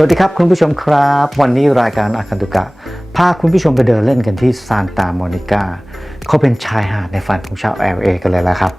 สวัสดีครับคุณผู้ชมครับ วันนี้รายการอาคันตุกะ พาคุณผู้ชมไปเดินเล่นกันที่ซานตาโมนิกาเขาเป็นชายหาดในฝันของชาว LA กันเลยละครับ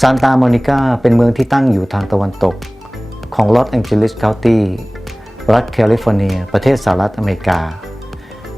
ซานตาโมนิกาเป็นเมืองที่ตั้งอยู่ทางตะวันตก ของลอสแองเจลิสเคาน์ตี้รัฐแคลิฟอร์เนีย ประเทศสหรัฐอเมริกา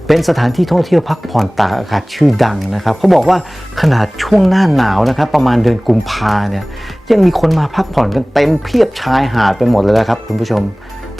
เป็นสถานที่ท่องเที่ยวพักผ่อนตากอากาศชื่อดังนะครับเขาบอกว่าขนาดช่วงหน้าหนาวนะครับ ประมาณเดือนกุมภาเนี่ยยังมีคนมาพักผ่อนกันเต็มเพียบชายหาดไปหมดเลยนะครับคุณผู้ชม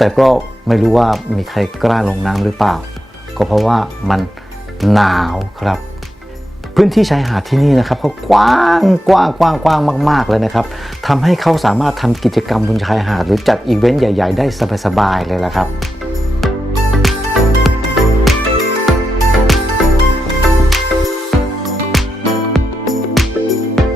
แต่ก็ไม่รู้ว่ามีใครกล้าลงน้ำหรือเปล่า ก็เพราะว่ามันหนาวครับ พื้นที่ชายหาดที่นี่นะครับเขากว้างกว้างกว้างกว้างมาก ๆ เลยนะครับทำให้เขาสามารถทำกิจกรรมบนชายหาด หรือจัดอีเวนต์ใหญ่ ๆ ได้สบาย ๆ เลยละครับ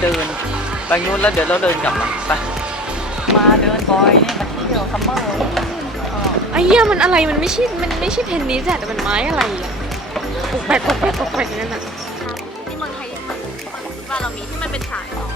เดี๋ยวเราก็เดินไปนู้นแล้วเดี๋ยวเราเดินกลับมาไปมาเดินบอยนี่มาเที่ยวซัมเมอร์ไอ้เหี้ยมันอะไรมันไม่ใช่ มันไม่ใช่เพนนิสอะแต่มันไม้อะไรอะตกแปดตกแปดตกแปดอย่างนั้นอะที่เมืองไทยมันบ้านเรามีที่มันเป็นสายต่อ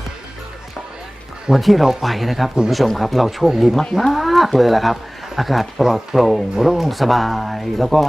วันที่เราไปนะครับคุณผู้ชมครับ เราโชคดีมาก ๆ เลยแหละครับ อากาศปลอดโปร่งโล่งสบาย แล้วก็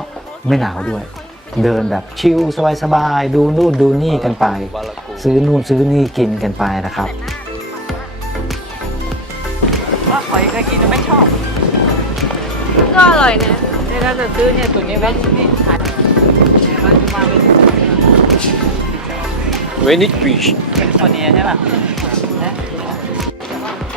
ไม่หนาวด้วย เดินแบบชิลสบายๆดูนู่นดูนี่กันไป ซื้อนู่นซื้อนี่กินกันไปนะครับว่าหอยเคยกินแต่ไม่ชอบ ก็อร่อยนะเนี่ยเราจะซื้อเนี่ยตัวนี้แว่นนี่ขายเราจะมาเป็น Venice Beach. แคลิฟอร์เนียใช่ป่ะนะ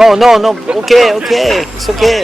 Oh no no okay okay it's okay.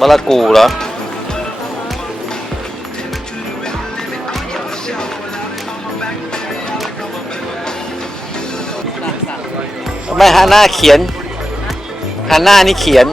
มะละกูเหรอไม่ฮาน่าเขียนฮาน่านี่เขียน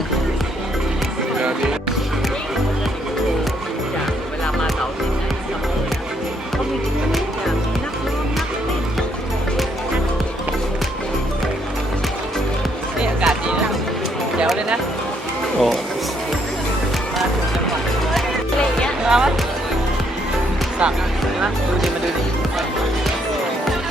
สักนะดูดิมาดูดิ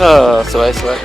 เออสวยสวย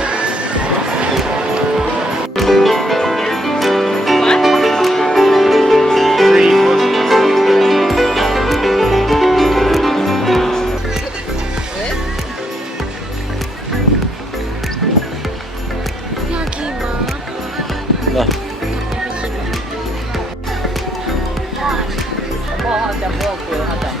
เขาจำพวกคือเขาจำ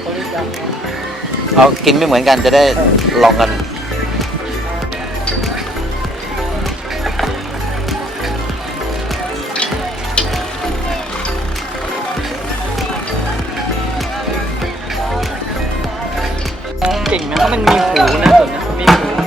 เขาได้จำนะเอากินไม่เหมือนกันจะได้ลองกัน เก่งนะมันมีหูนะตัวนี้มีหู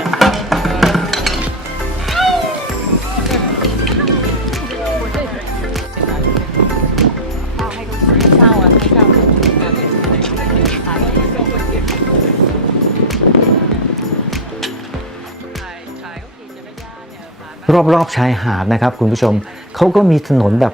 รอบๆชายหาดนะครับ คุณผู้ชมเขาก็มีถนนแบบ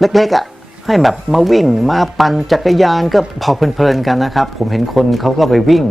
เล็กๆอะ่ะให้แบบมาวิ่งมาปั่นจักรยานก็พอเพลินๆกันนะครับ ผมเห็นคนเขาก็ไปวิ่ง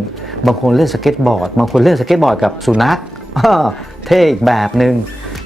บางคนเล่นสเก็ตบอร์ด บางคนเล่นสเก็ตบอร์ดกับสุนัขอ้อเท่อีกแบบหนึ่ง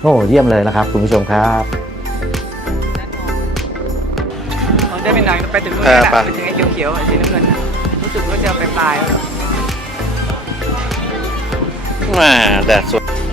โอ้เยี่ยมเลยนะครับ คุณผู้ชมครับเราได้เป็นหนังไปถึงนู่นเออแหละไปไปถึงไอ้เขียวๆไอ้สีน้ำเงินน่ะรู้สึกว่าจะไปปลายแล้วแหม่แดดสวย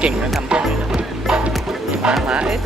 เก่งนะทำพวกนี้นะมาหมาเอ๊ะ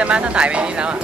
แล้วไปทำรูปจะมาถ้าถ่ายไปนี้แล้วอะ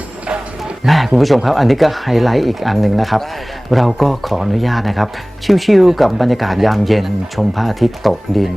แม่คุณผู้ชมครับ อันนี้ก็ไฮไลท์อีกอันหนึ่งนะครับ เราก็ขออนุญาตนะครับ ชิวๆกับบรรยากาศยามเย็น ชมพระอาทิตย์ตกดิน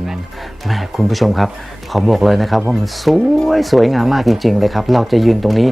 แม่คุณผู้ชมครับ ขอบอกเลยนะครับ ว่ามันสวยสวยงามมากจริง ๆ เลยครับ เราจะยืนตรงนี้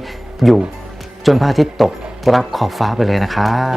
อยู่จนพระอาทิตย์ตกรับขอบฟ้าไปเลยนะครับ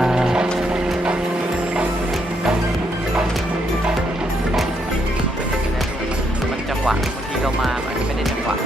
มันจังหวะบางทีเรามามันไม่ได้จังหวะ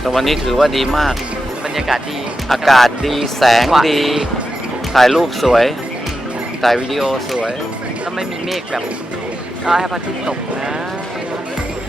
แต่วันนี้ถือว่าดีมาก บรรยากาศดีอากาศดีแสงดี ถ่ายรูปสวย ถ่ายวิดีโอสวย แล้วไม่มีเมฆแบบเอาให้พระอาทิตย์ตกนะ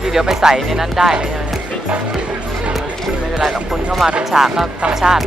ที่เดี๋ยวไปใส่ในนั้นได้เลยนะไม่เป็นไรหรอกคนเข้ามาเป็นฉากก็ธรรมชาติ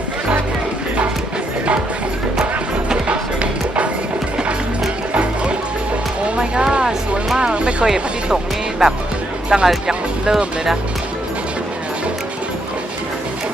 โอ้ my god สวยมาก ไม่เคยเห็นพระอาทิตย์ตกนี่แบบตั้งแต่ยังเริ่มเลยนะเห็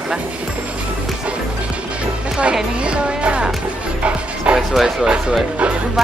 นไหมไม่เคยเห็นอย่างนี้เลยอะสวยสวยสวยสวยอย่าเพิ่งไป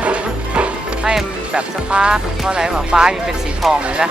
ให้มันแบบสักพักเพราะอะไรวะฟ้ายังเป็นสีทองเลยนะ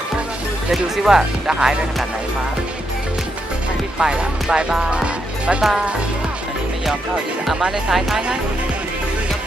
จะดูซิว่าจะหายไปขนาดไหนฟ้ามันรีบไปแล้วบายบายบายบายอันนี้ไม่ยอมเข้าอีกอะมาเลยท้ายท้ายท้าย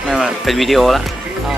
ไม่มาเป็นวิดีโอละอ๋อ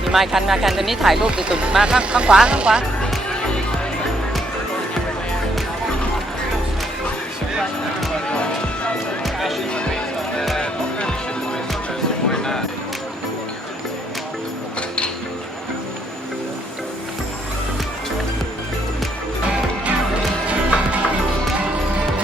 มีไมค์คันมาคันตัวนี้ถ่ายรูปตุ่มๆมาข้างข้างขวาข้างขวา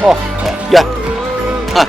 โอ้ยะอะ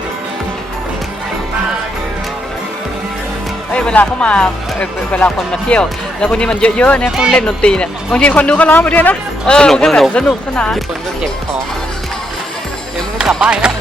เฮ้ยเวลาเข้ามาเอ่อเวลาคนมาเที่ยว แล้วคนนี้มันเยอะๆเนี่ยเขาเล่นดนตรีเนี่ยบางทีคนดูก็ร้องไปด้วยนะเออมัแบบสนุกสนานคนก็เก็บของเดี๋ยวมันก็กลับบ้านแล้ว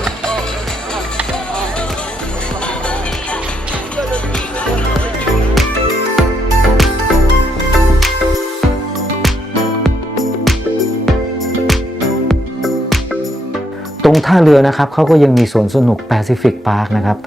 ตรงท่าเรือนะครับเขาก็ยังมีสวนสนุกแปซิฟิกพาร์คนะครับ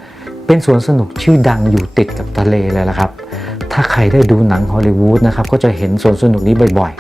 เป็นสวนสนุกชื่อดังอยู่ติดกับทะเลเลยละครับ ถ้าใครได้ดูหนังฮอลลีวูดนะครับก็จะเห็นสวนสนุกนี้บ่อย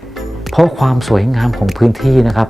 ๆ เพราะความสวยงามของพื้นที่นะครับ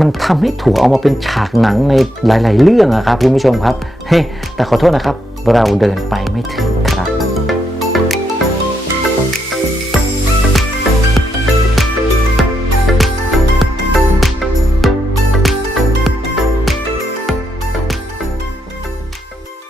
มันทำให้ถูกเอามาเป็นฉากหนังในหลาย ๆ เรื่องอะครับคุณผู้ชมครับ เฮ้ แต่ขอโทษนะครับ เราเดินไปไม่ถึงครับ